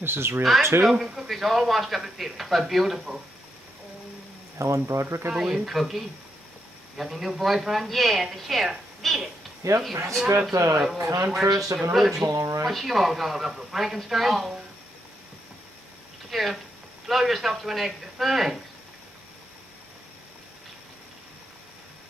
This is reel too. I'm too. broken cookies all washed up at Felix. But beautiful. Helen Broderick, I Hiya, believe. Cookie. You got any new boyfriend? Yeah, the sheriff. Beat it. Yep, it's got the contrast of an original, all right. What's she all dolled up for? Frankenstein? Oh. Here, blow yourself to an exit. Thanks.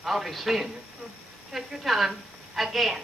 I'll be seeing you. Mm-hmm. Take your time. Again.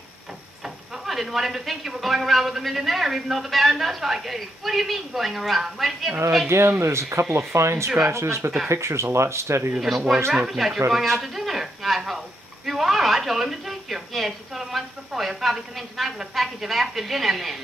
I didn't want him to think you were going around with a millionaire, even though the Baron does like eggs. What do you mean going around? Where does he ever Uh, take again, there's a couple of fine Sure, scratches, but the that. picture's a lot steadier You than it spoiled was in your the opening appetite. You're going out to dinner. I hope. You are. I told him to take you. Yes, you told him once before. He'll probably come in tonight with a package of after-dinner men.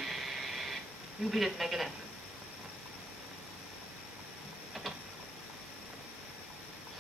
You beat it. Make an effort.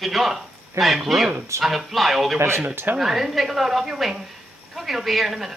Signora, I Eric am here. Rhodes. I have fly all the As an way. I didn't take a load off your wings. Cookie will be here in a minute.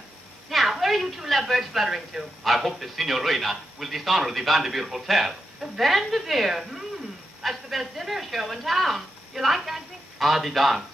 Now, where are you two lovebirds fluttering to? I hope the Signorina will dishonor the Vanderbilt Hotel. The Vanderveer. Hmm. That's the best dinner show in town. You like dancing? Ah, the dance.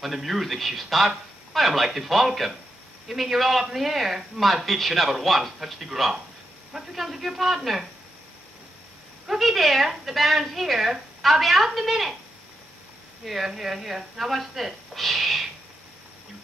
When the music she starts, I am like the falcon. You mean you're all up in the air? My feet should never once touch the ground. What becomes of your partner? Cookie, dear, the Baron's here. I'll be out in a minute. Here, here, here. Now what's this? Shh.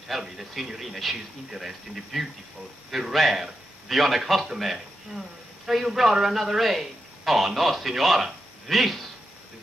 You tell me the Signorina she's interested in the beautiful, the rare, the unaccustomary. Hmm. So you brought her another egg. Oh, no, Signora. This,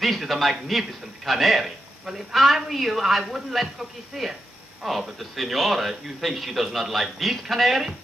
this is a magnificent canary. Well, if I were you, I wouldn't let Cookie see it. Oh, but the Signora, you think she does not like this canary?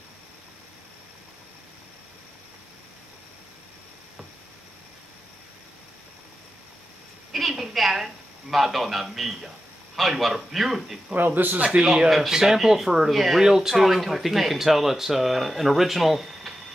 Good evening, Baron. Madonna mia, how you are beautiful. Well, this is Like the uh, sample for Yeah, the real it's two. I think you can tell it's uh, an original,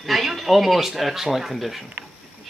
Now you two take it almost excellent condition.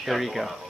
There you go. Bravo.